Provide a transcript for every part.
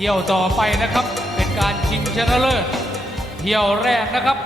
ที่ยวต่อไปนะครับ เป็นการชิงชนะเลิศเที่ยวแรกนะครับ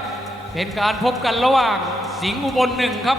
เป็นการพบกันระหว่างสิงห์อุบลหนึ่งครับ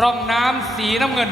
ร่องน้ำสีน้ำเงิน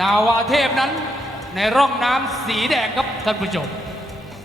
นาวาเทพนั้น ในร่องน้ำสีแดงครับท่านผู้ชม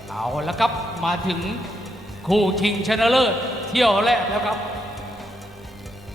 เอาละครับมาถึงคู่ชิงชนะเลิศเที่ยวแรกแล้วครับ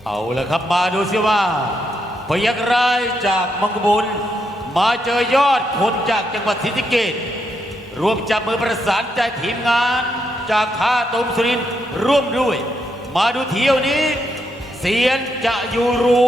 เอาละครับมาดูสิว่าพยักร้ายจากมังกรบุญมาเจอยอดคนจากจังหวัดศรีสะเกษ ร่วมจับมือประสานใจทีมงานจากท่าตุมสุรินร่วมด้วย มาดูเที่ยวนี้ เสียนจะอยู่รู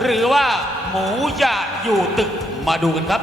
หรือว่าหมูจะอยู่ตึกมาดูกันครับ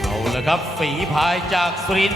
เอาละครับฝีพายจากสุริน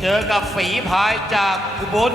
เจอกับฝีพายจากอุบล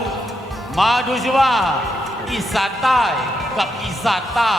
มาดูสิว่า อีสานใต้กับอีสานใต้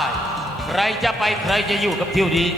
ใครจะไปใครจะอยู่กับเที่ยวนี้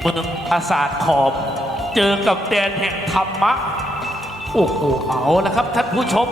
เมืองปราสาทขอม เจอกับแดนแห่งธรรมะ โอ้โหเอาละครับท่านผู้ชม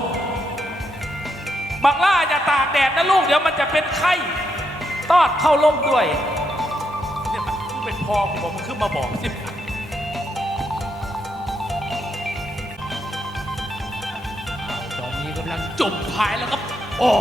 บักล่าอย่าตากแดดนะลูก เดี๋ยวมันจะเป็นไข้ตอดเข้าล่มด้วยเนี่ยมันเป็นพอผมมันขึ้นมาบอกสิตอนนี้กำลังจมพายแล้วครับออ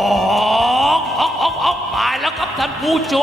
กออกออกออกพายแล้วครับท่านผู้ช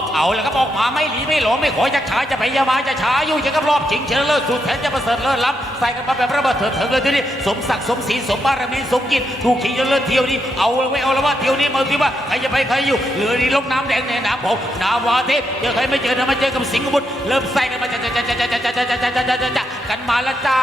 ม เอาละครับออกมาไม่หลีไม่หลงไม่ขอจะช้าจะพยายามจะช้าอยู่จะกับรอบชิงเชนะเลิศสุดแสนจะประเสริฐเลิศล้ำใส่กันมาแบบระเบิดเถิดเถิงเลยทีนี้สมศักดิ์สมศรีสมบารมีสมกิจถูกชิงชนเลิศเที่ยวนี้เอาไว้เอาละว่าเที่ยวนี้มาที่ว่าใครจะไปใครอยู่เหลือนี่ลงน้ำแดงในน้ำผมนาวาเทพเจอใครไม่เจอนะมาเจอกับสิงห์บุตรเริ่มใส่กันมาจะจะจะจะจะจะจะจะจะจะจะจะกันมาล้วจ้า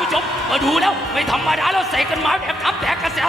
ผู้ชมมาดูแล้วไม่ธรรมดาแล้วใส่กันมาแบบน้ำแตกกระแสอ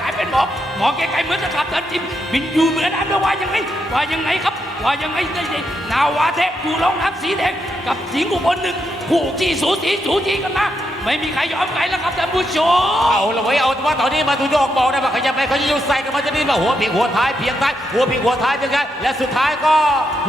กาศเส้นเองกระจายกลายเป็นหมอกหมอกไกลๆเหมือนกับขับเดินจิมบินอยู่เหมือนน้ำด้วยว่ายังไงว่ายังไงครับ ว่ายังไงได้ไงนาวาเทพอยู่ร่องน้ำสีแดงกับสิงห์อุบลหนึ่งคู่ที่สูสีสูสีกันนะไม่มีใครยอมใครแล้วครับท่านผู้ชมเอาละไว้ยเอาว่าตอนนี้มาดูยอกบอกได้ว่าใครจะไปเขาจะอยู่ใส่กันมาจะนี่ว่าหัวเพียงหัวท้ายเพียงท้ายหัวเพียงหัวท้ายเป็นไงและสุดท้ายก็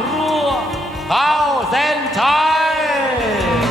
รั่วเข้าเส้นชัย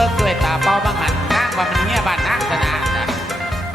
บิ้งด้วยตาเป้าบ้างหันนั่งว่ามันเงียบานนั่งสนานนะ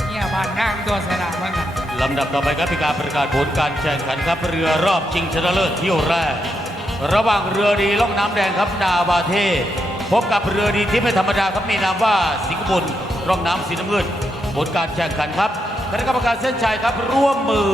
เนี่ยบานห้างตัวสนามว่างั้นลำดับต่อไปครับเป็นการประกาศผลการแข่งขันครับเรือรอบชิงชนะเลิศเที่ยวแรก ระหว่างเรือดีล่องน้ำแดงครับนาวาเทพพบกับเรือดีที่ไม่ธรรมดาครับมีนามว่าสิงห์บุญร่องน้ำสีน้ำเงินผลการแข่งขันครับคณะกรรมการเส้นชัยครับร่วมมือ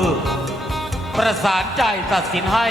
ประสานใจตัดสินให้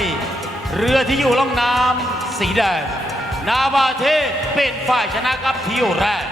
เรือที่อยู่ล่องน้ำสีแดง นาวาเทเป็นฝ่ายชนะครับเที่ยวแรก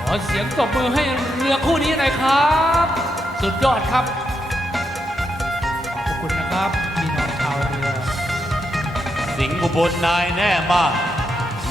ขอเสียงตบมือให้เรือคู่นี้หน่อยครับ สุดยอดครับ ขอบคุณนะครับพี่น้องชาวเรือ สิงห์อุบลนายแน่มาก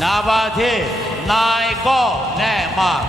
นาวาเทนายก็แน่มาก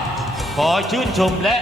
ขอชื่นชมและ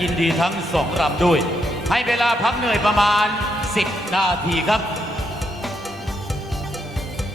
ยินดีทั้งสองลำด้วย ให้เวลาพักเหนื่อยประมาณ 10 นาทีครับ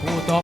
คู่ต่อ